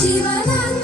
சிவனாக